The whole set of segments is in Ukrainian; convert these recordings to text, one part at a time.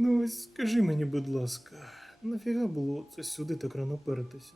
Ну ось скажи мені, будь ласка, нафіга було це сюди так рано перетися?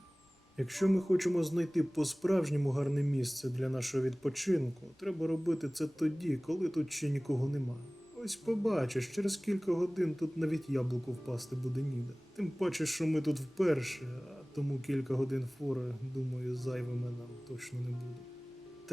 Якщо ми хочемо знайти по-справжньому гарне місце для нашого відпочинку, треба робити це тоді, коли тут ще нікого нема. Ось побачиш, через кілька годин тут навіть яблуко впасти буде ніде. Тим паче, що ми тут вперше, а тому кілька годин фори, думаю, зайвими нам точно не буде.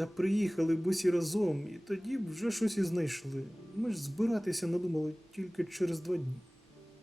Та приїхали б усі разом, і тоді б вже щось і знайшли. Ми ж збиратися надумали тільки через два дні.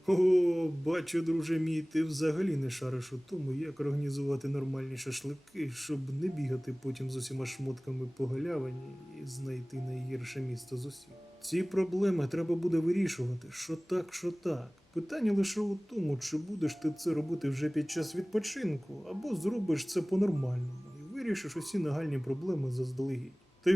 О, бачу, друже мій, ти взагалі не шариш у тому, як організувати нормальні шашлики, щоб не бігати потім з усіма шмотками по галявині і знайти найгірше місто з усіх. Ці проблеми треба буде вирішувати, що так, що так. Питання лише у тому, чи будеш ти це робити вже під час відпочинку, або зробиш це по-нормальному вирішиш усі нагальні проблеми заздалегідь. Та й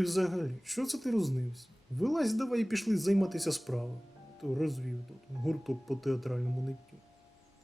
взагалі, що це ти рознився? Вилазь давай і пішли займатися справою. То розвів тут гурток по театральному ниттю.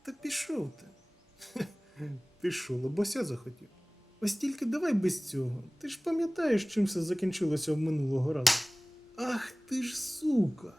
Та пішов ти. Ти що, лобося захотів? Ось тільки давай без цього. Ти ж пам'ятаєш, чим все закінчилося в минулого разу. Ах ти ж сука.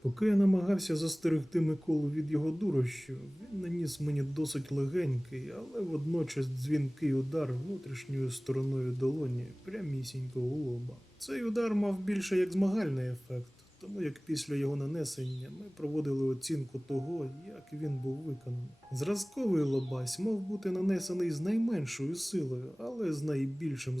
Поки я намагався застерегти Миколу від його дурощів, він наніс мені досить легенький, але водночас дзвінкий удар внутрішньою стороною долоні прямісінько у лоба. Цей удар мав більше як змагальний ефект, тому як після його нанесення ми проводили оцінку того, як він був виконаний. Зразковий лобась мав бути нанесений з найменшою силою, але з найбільшим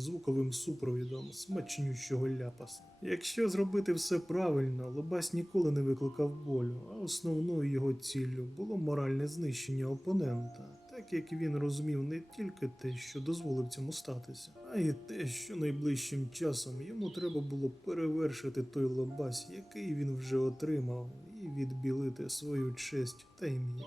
звуковим супровідом смачнющого ляпаса. Якщо зробити все правильно, лобась ніколи не викликав болю, а основною його ціллю було моральне знищення опонента. Так як він розумів не тільки те, що дозволив цьому статися, а й те, що найближчим часом йому треба було перевершити той лобась, який він вже отримав, і відбілити свою честь та ім'я.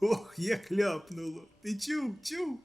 Ох, як ляпнуло! Ти чув, чув?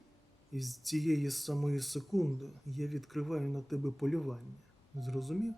І з цієї самої секунди я відкриваю на тебе полювання. Зрозумів?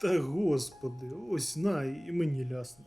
Та господи, ось на і мені лясно.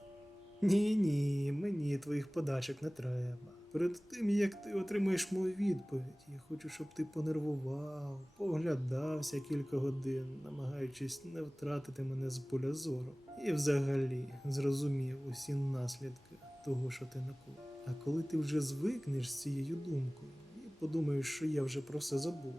Ні, ні, мені твоїх подачок не треба. Перед тим, як ти отримаєш мою відповідь, я хочу, щоб ти понервував, поглядався кілька годин, намагаючись не втратити мене з поля зору. І взагалі зрозумів усі наслідки того, що ти накоїв. А коли ти вже звикнеш з цією думкою і подумаєш, що я вже про все забув,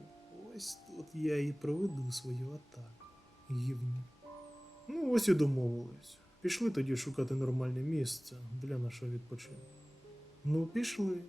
ось тут я і проведу свою атаку. Гівні. Ну, ось і домовились. Пішли тоді шукати нормальне місце для нашого відпочинку. Ну, пішли.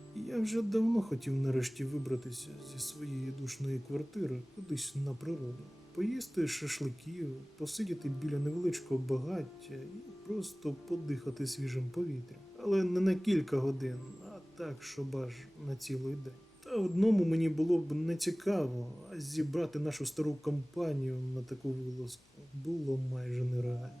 Я вже давно хотів нарешті вибратися зі своєї душної квартири кудись на природу, поїсти шашликів, посидіти біля невеличкого багаття і просто подихати свіжим повітрям. Але не на кілька годин, а так, щоб аж на цілий день. Та одному мені було б не цікаво, а зібрати нашу стару компанію на таку вилазку було майже нереально.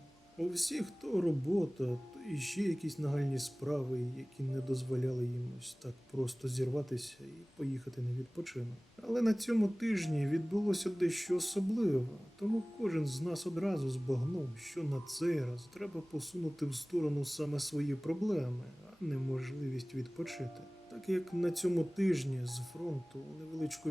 У всіх то робота, то іще якісь нагальні справи, які не дозволяли їм ось так просто зірватися і поїхати на відпочинок. Але на цьому тижні відбулося дещо особливе, тому кожен з нас одразу збагнув, що на цей раз треба посунути в сторону саме свої проблеми, а не можливість відпочити. Так як на цьому тижні з фронту у невеличку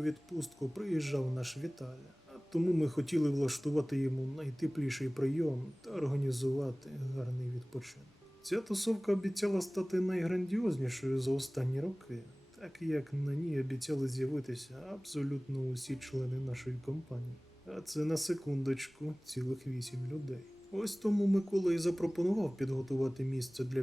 відпустку приїжджав наш Віталя. Тому ми хотіли влаштувати йому найтепліший прийом та організувати гарний відпочинок. Ця тусовка обіцяла стати найграндіознішою за останні роки, так як на ній обіцяли з'явитися абсолютно усі члени нашої компанії. А це на секундочку цілих вісім людей. Ось тому Микола і запропонував підготувати місце для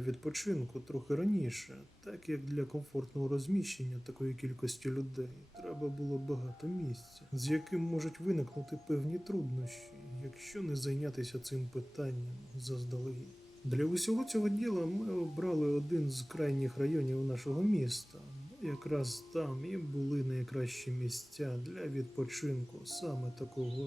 відпочинку трохи раніше, так як для комфортного розміщення такої кількості людей треба було багато місця, з яким можуть виникнути певні труднощі, якщо не зайнятися цим питанням заздалегідь. Для усього цього діла ми обрали один з крайніх районів нашого міста. Якраз там і були найкращі місця для відпочинку саме такого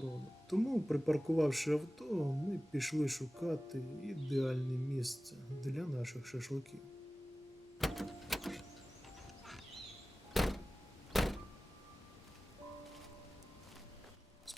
роду. Тому, припаркувавши авто, ми пішли шукати ідеальне місце для наших шашликів.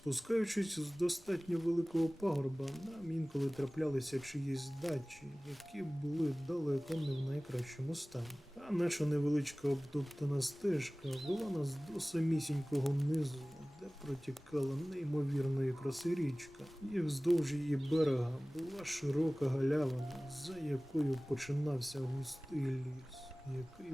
Спускаючись з достатньо великого пагорба, нам інколи траплялися чиїсь дачі, які були далеко не в найкращому стані. А наша невеличка обтоптана стежка вела нас до самісінького низу, де протікала неймовірної краси річка, і вздовж її берега була широка галявина, за якою починався густий ліс, який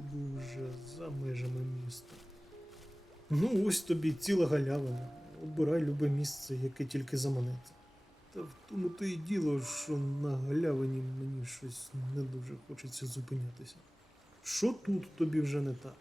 був вже за межами міста. Ну, ось тобі ціла галявина. Обирай любе місце, яке тільки заманеться. Та в тому то і діло, що на галявині мені щось не дуже хочеться зупинятися. Що тут тобі вже не так?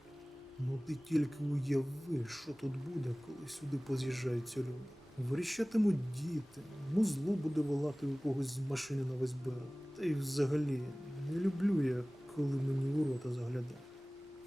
Ну ти тільки уяви, що тут буде, коли сюди поз'їжджаються люди. Верещатимуть діти, музло буде волати у когось з машини на весь берег. Та й взагалі не люблю я, коли мені у рота заглядає.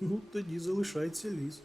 Ну тоді залишається ліс.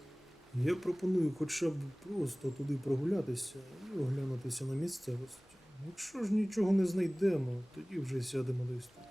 Я пропоную хоча б просто туди прогулятися і оглянутися на місцевості. Якщо ж нічого не знайдемо, тоді вже сядемо десь тут.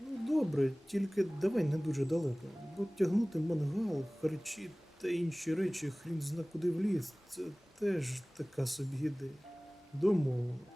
Ну добре, тільки давай не дуже далеко, бо тягнути мангал, харчі та інші речі хрін зна куди в ліс, це теж така собі ідея. Домовились.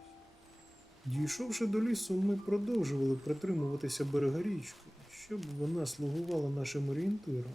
Дійшовши до лісу, ми продовжували притримуватися берега річки, щоб вона слугувала нашим орієнтиром,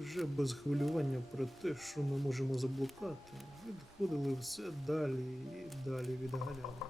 вже без хвилювання про те, що ми можемо заблукати, відходили все далі і далі від галявини.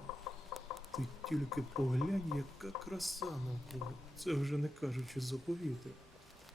Ти тільки поглянь, яка краса навколо. Це вже не кажучи за повітря.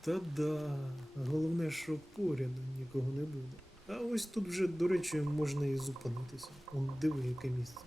Та да, головне, що поряд нікого не буде. А ось тут вже, до речі, можна і зупинитися. Он диви, яке місце.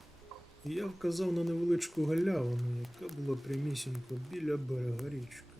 Я вказав на невеличку галявину, яка була прямісінько біля берега річки.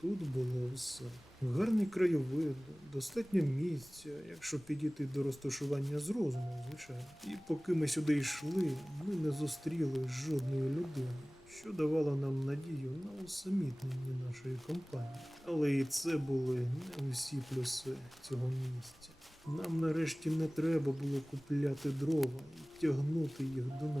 Тут було все. Гарний краєвид, достатньо місця, якщо підійти до розташування з розумом, звичайно. І поки ми сюди йшли, ми не зустріли жодної людини, що давало нам надію на усамітнення нашої компанії. Але і це були не усі плюси цього місця. Нам нарешті не треба було купляти дрова і тягнути їх до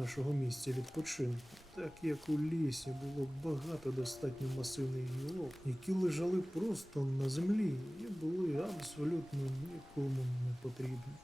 нашого місця відпочинку, так як у лісі було багато достатньо масивних гілок, які лежали просто на землі і були абсолютно нікому не потрібні.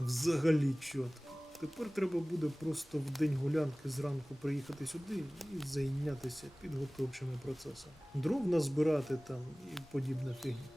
Взагалі чітко. Тепер треба буде просто в день гулянки зранку приїхати сюди і зайнятися підготовчими процесами. Дров назбирати там і подібна фігня.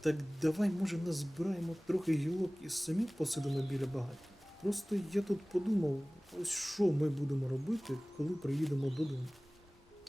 Так давай, може, назбираємо трохи гілок і самі посидимо біля багаття. Просто я тут подумав, ось що ми будемо робити, коли приїдемо додому.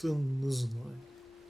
Та не знаю.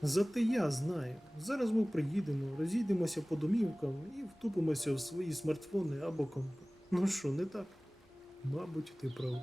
Зате я знаю. Зараз ми приїдемо, розійдемося по домівкам і втупимося в свої смартфони або компи. Ну що, не так? Мабуть, ти правий.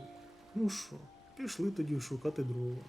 Ну що, пішли тоді шукати дрова.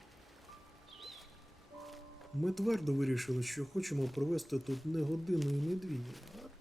Ми твердо вирішили, що хочемо провести тут не годину і не дві,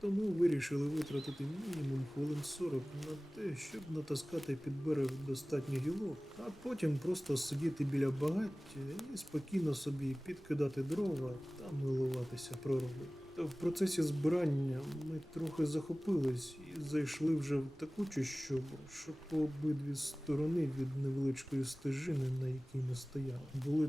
тому вирішили витратити мінімум хвилин 40 на те, щоб натаскати під берег достатньо гілок, а потім просто сидіти біля багаття і спокійно собі підкидати дрова та милуватися природою. Та в процесі збирання ми трохи захопились і зайшли вже в таку чищобу, що по обидві сторони від невеличкої стежини, на якій ми стояли, були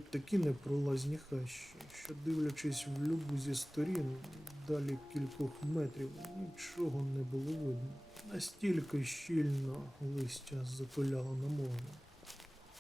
такі непролазні хащі, що дивлячись в любу зі сторін, далі кількох метрів нічого не було видно. Настільки щільно листя затуляло на мову.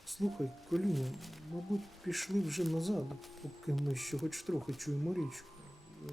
Слухай, Коліна, мабуть, пішли вже назад, поки ми ще хоч трохи чуємо річку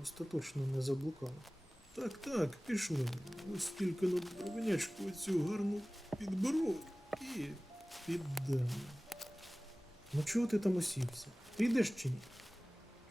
остаточно не заблукали. Так, так, пішли. Ось тільки на дровинячку цю гарну підберу і піддам. Ну чого ти там осівся? Ти йдеш чи ні?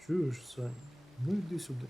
Чуєш, Сань, ну йди сюди.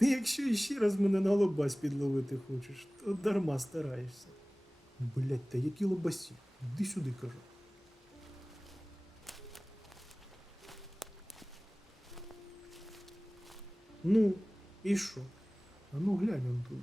Якщо іще раз мене на лобась підловити хочеш, то дарма стараєшся. Блять, та які лобасі? Іди сюди, кажу. Ну, і що? А ну глянь он туди.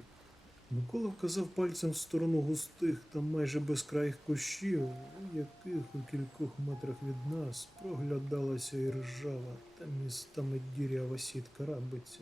Микола вказав пальцем в сторону густих та майже безкраїх кущів, у яких у кількох метрах від нас проглядалася і ржава та містами дірява сітка рабиця,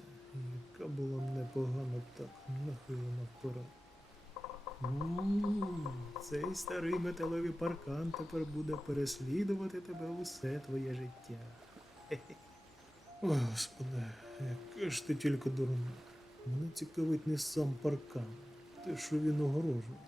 яка була непогано так нахилена вперед. М, Цей старий металевий паркан тепер буде переслідувати тебе усе твоє життя. Ой, господи, яка ж ти тільки дурна. Мене цікавить не сам паркан, те, що він огорожує.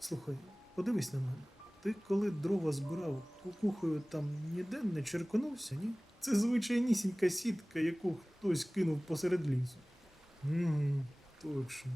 Слухай, подивись на мене. Ти коли дрова збирав кукухою там ніде не черконувся, ні? Це звичайнісінька сітка, яку хтось кинув посеред лісу. Угу, точно.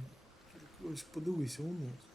Тільки ось подивися у нас.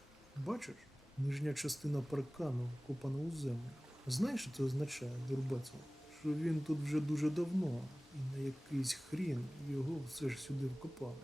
Бачиш? Нижня частина паркану копана у землю. Знаєш, що це означає, Дурбецел? Що він тут вже дуже давно, і на якийсь хрін його все ж сюди вкопали.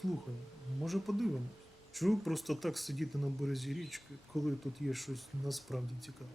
Слухай, може подивимось? Чого просто так сидіти на березі річки, коли тут є щось насправді цікаве?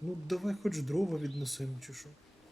Ну, давай хоч дрова віднесемо чи що.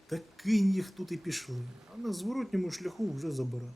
Та кинь їх тут і пішли, а на зворотньому шляху вже забирай.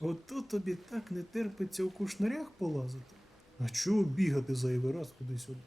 Ото тобі так не терпиться у кушнарях полазити. А чого бігати зайвий раз туди-сюди?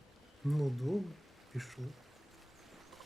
Ну добре, пішли.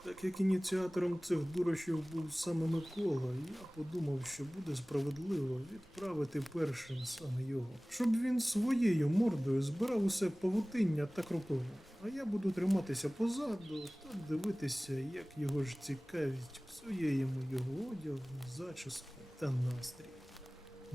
Так як ініціатором цих дурощів був саме Микола, я подумав, що буде справедливо відправити першим саме його, щоб він своєю мордою збирав усе павутиння та кропиву. А я буду триматися позаду та дивитися, як його ж цікавість псує йому його одяг, зачіску та настрій.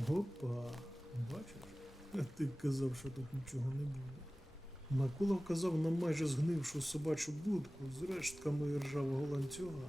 Опа, бачиш? А ти казав, що тут нічого не буде. Микола вказав на майже згнившу собачу будку з рештками ржавого ланцюга,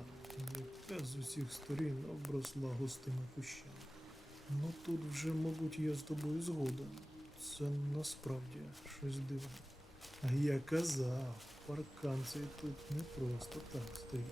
яка з усіх сторін обросла густими кущами. Ну тут вже, мабуть, я з тобою згоден. Це насправді щось дивне. А я казав, паркан цей тут не просто так стоїть.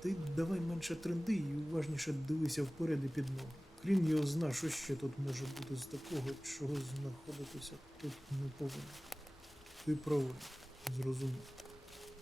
Ти давай менше тренди і уважніше дивися вперед і під ноги. Крім його зна, що ще тут може бути з такого, чого знаходитися тут не повинно. Ти правий, зрозумів.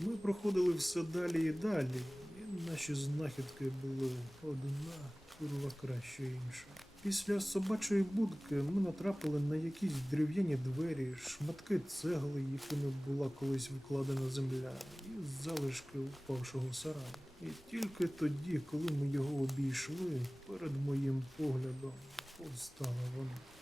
Ми проходили все далі і далі, і наші знахідки були одна курва краще іншої. Після собачої будки ми натрапили на якісь дерев'яні двері, шматки цегли, якими була колись викладена земля, і залишки впавшого сараю. І тільки тоді, коли ми його обійшли, перед моїм поглядом постала вона.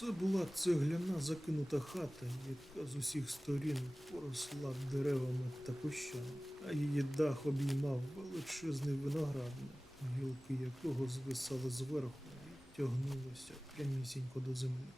Це була цегляна закинута хата, яка з усіх сторін поросла деревами та кущами, а її дах обіймав величезний виноградник, гілки якого звисали зверху і тягнулися прямісінько до землі.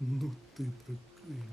Ну ти прикинь.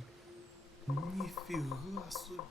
Ніфіга собі.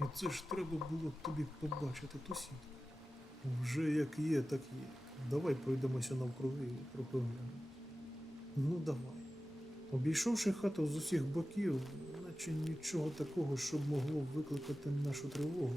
І це ж треба було тобі побачити ту сітку. Вже як є, так є. Давай пройдемося навкруги і пропевнемо. Ну давай. Обійшовши хату з усіх боків, наче нічого такого, щоб могло викликати нашу тривогу,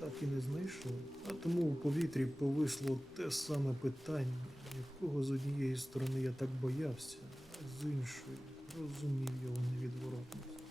так і не знайшов. А тому у повітрі повисло те саме питання, якого з однієї сторони я так боявся, а з іншої розумів його невідворотність.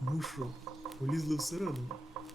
Ну що, полізли всередину?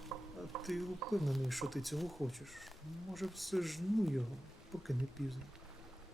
А ти упевнений, що ти цього хочеш? Може, все ж ну його, поки не пізно.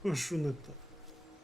А що не так?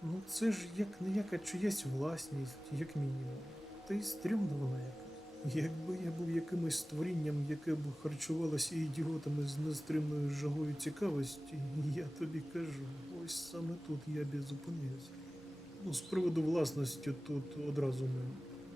Ну це ж як не яка чиясь власність, як мінімум. Та й стрімна вона якась. Якби я був якимось створінням, яке б харчувалося ідіотами з нестримною жагою цікавості, я тобі кажу, ось саме тут я б зупинився. Ну, з приводу власності тут одразу не.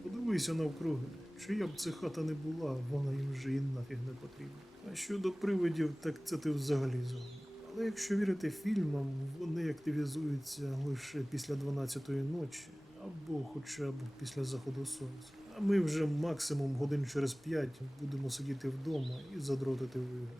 Подивися навкруги. Чия б це хата не була, вона їм вже і нафіг не потрібна. А щодо привидів, так це ти взагалі зовні. Але якщо вірити фільмам, вони активізуються лише після 12-ї ночі, або хоча б після заходу сонця. А ми вже максимум годин через 5 будемо сидіти вдома і задротити вигляд.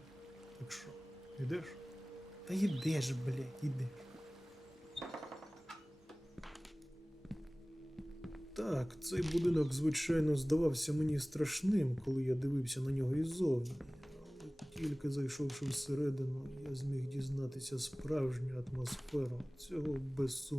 Так що, йдеш? Та йдеш, блядь, йдеш. Так, цей будинок, звичайно, здавався мені страшним, коли я дивився на нього іззовні. Тільки зайшовши всередину, я зміг дізнатися справжню атмосферу цього, без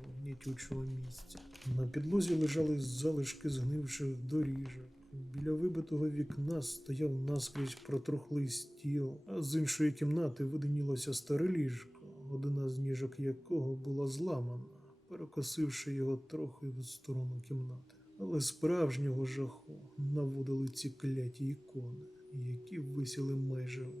гнітючого місця. На підлозі лежали залишки згнивших доріжок. Біля вибитого вікна стояв наскрізь протрухлий стіл, а з іншої кімнати виденілося старе ліжко, одна з ніжок якого була зламана перекосивши його трохи в сторону кімнати. Але справжнього жаху наводили ці кляті ікони, які висіли майже у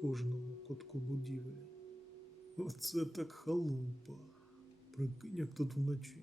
кожному кутку будівлі. Оце так халупа. Прикинь, як тут вночі.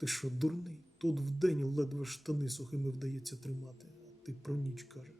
Ти що, дурний? Тут вдень ледве штани сухими вдається тримати, а ти про ніч кажеш.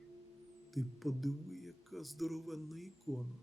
Ти подиви, яка здоровенна ікона.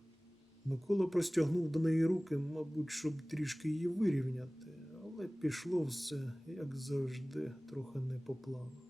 Микола простягнув до неї руки, мабуть, щоб трішки її вирівняти, але пішло все, як завжди, трохи не по плану.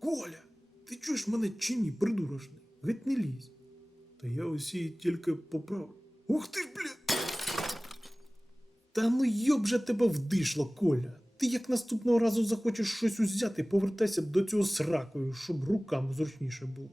Коля, ти чуєш мене чи ні, придурочний? Геть не лізь. Та я усі тільки поправлю. Ух ти ж, бля! Та ну йоб же тебе вдишло, Коля. Ти як наступного разу захочеш щось узяти, повертайся до цього сракою, щоб рукам зручніше було.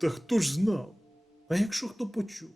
Та хто ж знав? А якщо хто почув?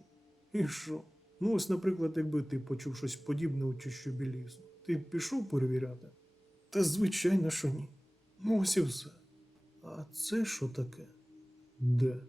І що? Ну, ось, наприклад, якби ти почув щось подібне у чищобі лісу, ти пішов перевіряти? Та звичайно, що ні. Ну, ось і все. А це що таке? Де?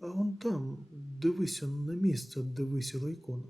А вон там, дивися на місце, де висіла ікона.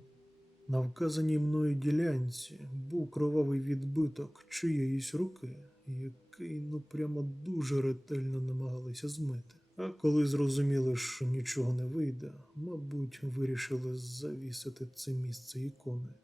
На вказаній мною ділянці був кровавий відбиток чиєїсь руки, який ну прямо дуже ретельно намагалися змити. А коли зрозуміли, що нічого не вийде, мабуть, вирішили завісити це місце ікони.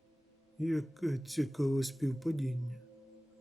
Яке цікаве співпадіння.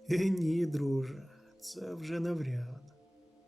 Е, ні, друже, це вже навряд.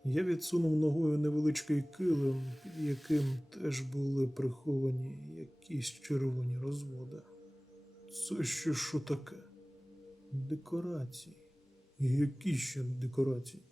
Я відсунув ногою невеличкий килим, під яким теж були приховані якісь червоні розводи. Це ще що таке? Декорації. Які ще декорації?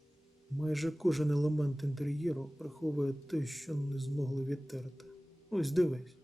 Майже кожен елемент інтер'єру приховує те, що не змогли відтерти. Ось дивись.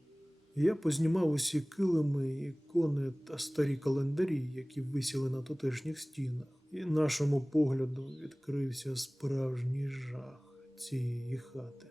Я познімав усі килими, ікони та старі календарі, які висіли на тутешніх стінах, і нашому погляду відкрився справжній жах цієї хати.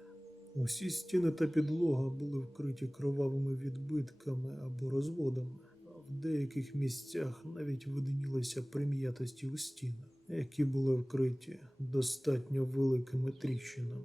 Усі стіни та підлога були вкриті кровавими відбитками або розводами, а в деяких місцях навіть виднілися прим'ятості у стінах, які були вкриті достатньо великими тріщинами.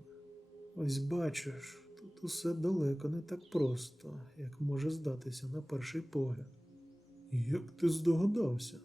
Ось бачиш, тут усе далеко не так просто, як може здатися на перший погляд. Як ти здогадався?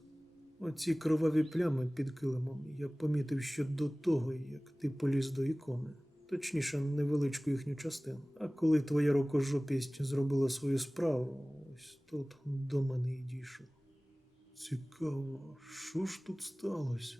Оці кроваві плями під килимом я помітив ще до того, як ти поліз до ікони, точніше, невеличку їхню частину. А коли твоя рукожопість зробила свою справу, ось тут до мене і дійшло. Цікаво, що ж тут сталося?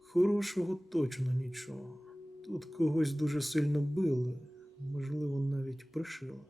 Хорошого точно нічого. Тут когось дуже сильно били, можливо, навіть пришили.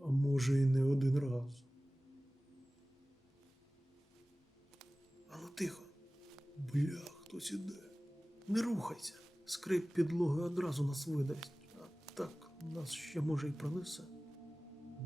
А може, і не один раз. Бля, хтось іде. Не рухайся. Скрип підлоги одразу нас видасть. А так нас ще може й пронесе.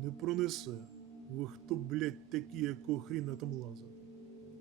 Не пронесе. Ви хто, блядь, такі, якого хріна там лазить?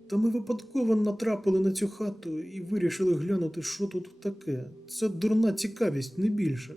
Та ми випадково натрапили на цю хату і вирішили глянути, що тут таке. Це дурна цікавість, не більше.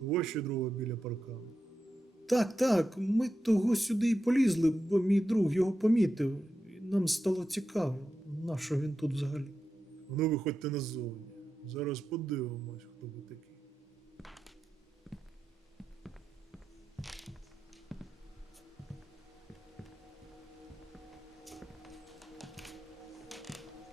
Ваші дрова біля паркану. Так, так, ми того сюди і полізли, бо мій друг його помітив, і нам стало цікаво, на що він тут взагалі. Ну, виходьте назовні. Зараз подивимось, хто ви такий.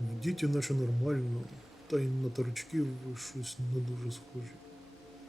В діті наче нормально, та й на торчків щось не дуже схожі.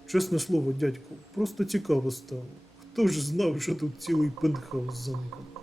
Чесне слово, дядьку, просто цікаво стало. Хто ж знав, що тут цілий пентхаус заникав?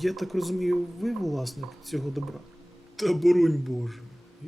Я так розумію, ви власник цього добра? Та боронь Боже.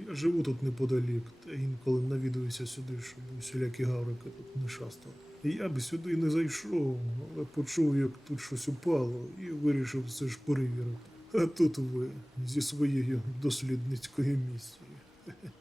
Я живу тут неподалік, та інколи навідуюся сюди, щоб усілякі гаврики тут не шастали. Я би сюди не зайшов, але почув, як тут щось упало, і вирішив все ж перевірити. А тут ви зі своєю дослідницькою місією.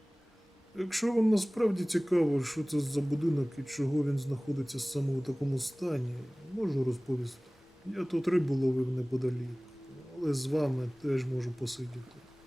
Якщо вам насправді цікаво, що це за будинок і чого він знаходиться саме у такому стані, можу розповісти. Я тут рибу ловив неподалік, але з вами теж можу посидіти.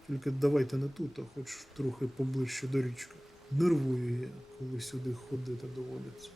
Тільки давайте не тут, а хоч трохи поближче до річки. Нервую я, коли сюди ходити доводиться.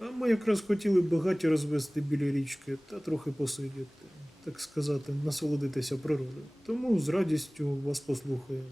А ми якраз хотіли багаті розвести біля річки та трохи посидіти, так сказати, насолодитися природою. Тому з радістю вас послухаємо,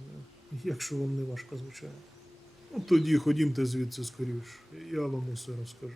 якщо вам не важко, звичайно. Ну, тоді ходімте звідси скоріш, я вам усе розкажу.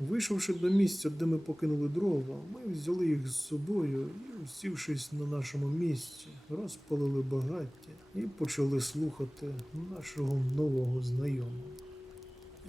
Вийшовши до місця, де ми покинули дрова, ми взяли їх з собою і, усівшись на нашому місці, розпалили багаття і почали слухати нашого нового знайомого.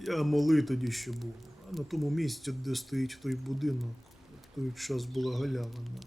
Я малий тоді ще був, а на тому місці, де стоїть той будинок, в той час була галявина,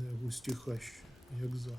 не густі хащі, як зараз.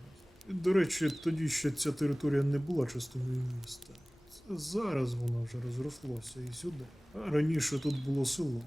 І, до речі, тоді ще ця територія не була частиною міста. Це зараз воно вже розрослося і сюди. А раніше тут було село.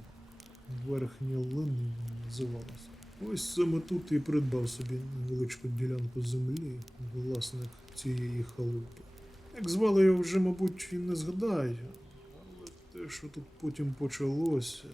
Верхнє Лини називалося. Ось саме тут і придбав собі невеличку ділянку землі, власник цієї халупи. Як звали його вже, мабуть, і не згадаю, але те, що тут потім почалося,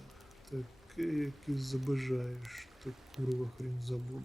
таке, як і забажаєш, то курва хрін забудеш.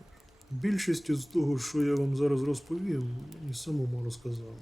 Більшість з того, що я вам зараз розповім, мені самому розказали.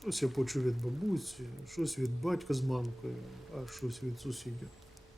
Щось я почув від бабусі, щось від батька з мамкою, а щось від сусідів.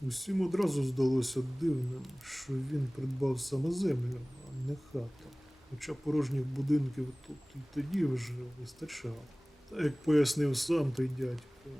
Усім одразу здалося дивним, що він придбав саме землю, а не хату. Хоча порожніх будинків тут і тоді вже вистачало. Та як пояснив сам той дядько,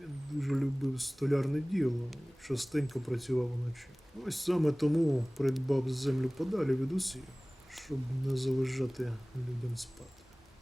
він дуже любив столярне діло, частенько працював вночі. Ось саме тому придбав землю подалі від усіх, щоб не заважати людям спати.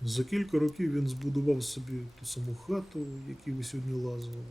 За кілька років він збудував собі ту саму хату, якій ви сьогодні лазили,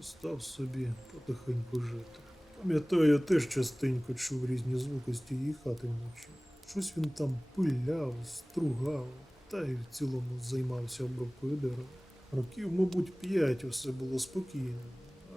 і став собі потихеньку жити. Пам'ятаю, я теж частенько чув різні звуки з тієї хати вночі. Щось він там пиляв, стругав, та й в цілому займався обробкою дерева. Років, мабуть, п'ять усе було спокійно,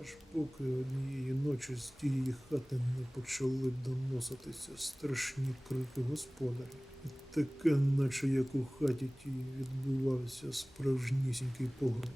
аж поки однієї ночі з тієї хати не почали доноситися страшні крики господаря. І таке, наче як у хаті тій відбувався справжнісінький погром.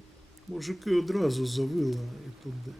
Мужики одразу завила і туди.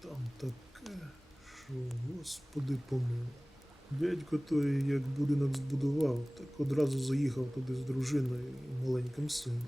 Там таке, що господи помилуй. Дядько той, як будинок збудував, так одразу заїхав туди з дружиною і маленьким сином.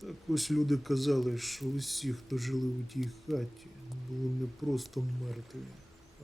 Так ось люди казали, що усі, хто жили у тій хаті, були не просто мертві,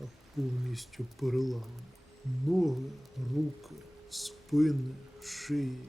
а повністю переламані. Ноги, руки, спини, шиї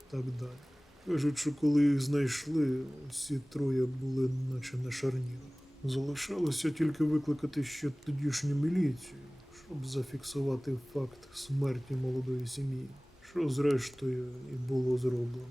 і так далі. Кажуть, що коли їх знайшли, усі троє були наче на шарнірах. Залишалося тільки викликати ще тодішню міліцію, щоб зафіксувати факт смерті молодої сім'ї, що зрештою і було зроблено.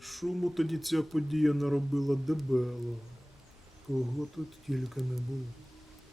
Шуму тоді ця подія наробила дебело, кого тут тільки не було.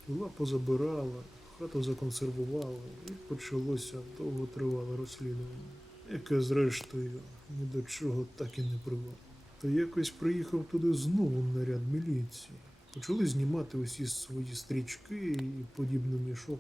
Тіла позабирала, хату законсервувала, і почалося довготривале розслідування, яке зрештою ні до чого так і не привело. Та якось приїхав туди знову наряд міліції. Почали знімати усі свої стрічки і подібне мішок.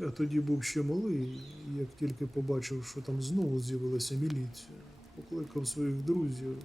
Я тоді був ще малий, як тільки побачив, що там знову з'явилася міліція, покликав своїх друзів,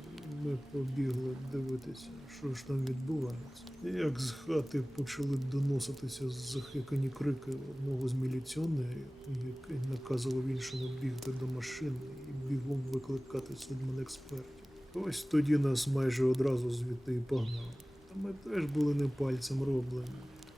ми побігли дивитися, що ж там відбувається. Як з хати почали доноситися захикані крики одного з міліціонерів, який наказував іншому бігти до машини і бігом викликати судманекспертів. Ось тоді нас майже одразу звідти і погнали. Та ми теж були не пальцем роблені,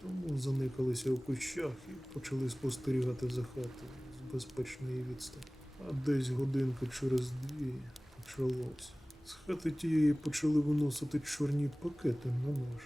тому заникалися у кущах і почали спостерігати за хатою з безпечної відстані. А десь годинки через дві почалося. З хати тієї почали виносити чорні пакети на нож.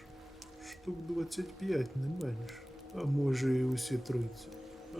Штук 25, не менше, а може і усі 30.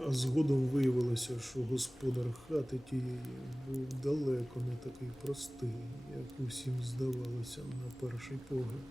А згодом виявилося, що господар хати тієї був далеко не такий простий, як усім здавалося на перший погляд.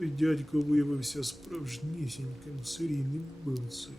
І дядько виявився справжнісіньким серійним вбивцею,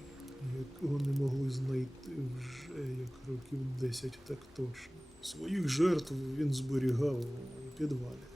якого не могли знайти вже як років 10 так точно. Своїх жертв він зберігав у підвалі,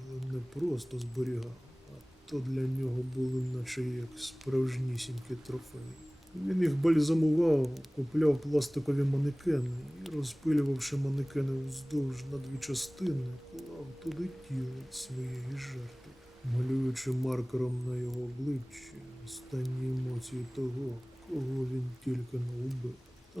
але не просто зберігав, а то для нього були наче як справжнісінькі трофеї. Він їх бальзамував, купляв пластикові манекени і, розпилювавши манекени вздовж на дві частини, клав туди тіло своєї жертви, малюючи маркером на його обличчі останні емоції того, кого він тільки не убив. Та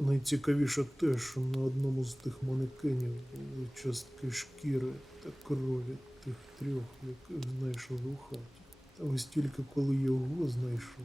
найцікавіше те, що на одному з тих манекенів були частки шкіри та крові тих трьох, яких знайшов у хаті. Та ось тільки коли його знайшов,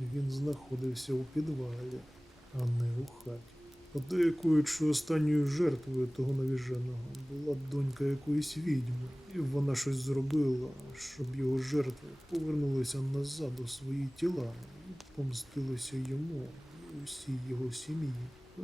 він знаходився у підвалі, а не у хаті. Подейкують, що останньою жертвою того навіженого була донька якоїсь відьми, і вона щось зробила, щоб його жертви повернулися назад у свої тіла і помстилися йому і усій його сім'ї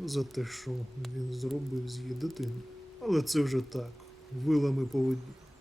за те, що він зробив з її дитиною. Але це вже так, вилами по воді.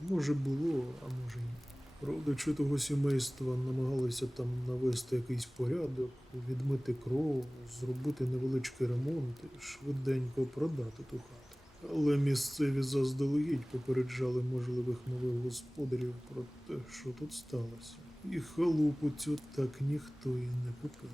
Може було, а може ні. Родичі того сімейства намагалися там навести якийсь порядок, відмити кров, зробити невеличкий ремонт і швиденько продати ту хату. Але місцеві заздалегідь попереджали можливих нових господарів про те, що тут сталося. І халупу цю так ніхто і не купив.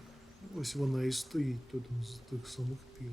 Ось вона і стоїть тут з тих самих пір.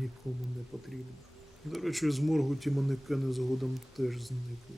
Нікому не потрібна. До речі, з моргу ті манекени згодом теж зникли.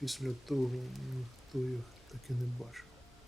Після того ніхто їх таки не бачив.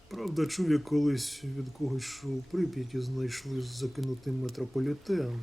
Правда, чув я колись від когось, що у Прип'яті знайшли закинутий метрополітен,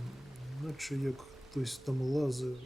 наче як хтось там лазив,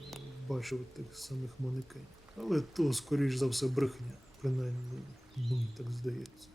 бачив тих самих манекенів. Але то, скоріш за все, брехня. принаймні мені так здається.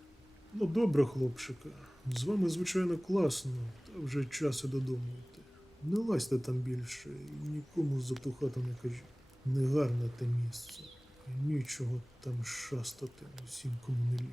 Ну, добре, хлопчика. З вами, звичайно, класно, та вже час і додому йти. Не лазьте там більше і нікому затухати не кажіть. Негарне те місце. Нічого там шастати усім, кому не лі.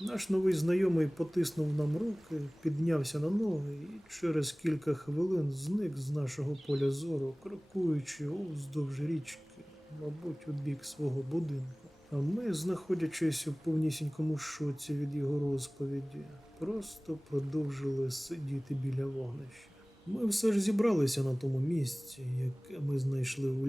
Наш новий знайомий потиснув нам руки, піднявся на ноги і через кілька хвилин зник з нашого поля зору, крокуючи уздовж річки, мабуть, у бік свого будинку. А ми, знаходячись у повнісінькому шоці від його розповіді, просто продовжили сидіти біля вогнища. Ми все ж зібралися на тому місці, яке ми знайшли у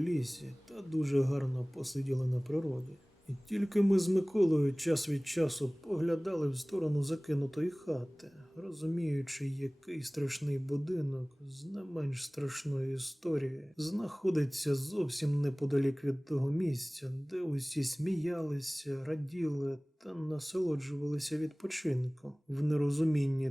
лісі, та дуже гарно посиділи на природі. І тільки ми з Миколою час від часу поглядали в сторону закинутої хати, розуміючи, який страшний будинок з не менш страшною історією знаходиться зовсім неподалік від того місця, де усі сміялися, раділи та насолоджувалися відпочинком в нерозумінні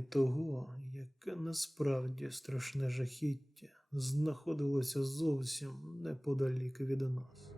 того, яке насправді страшне жахіття знаходилося зовсім неподалік від нас.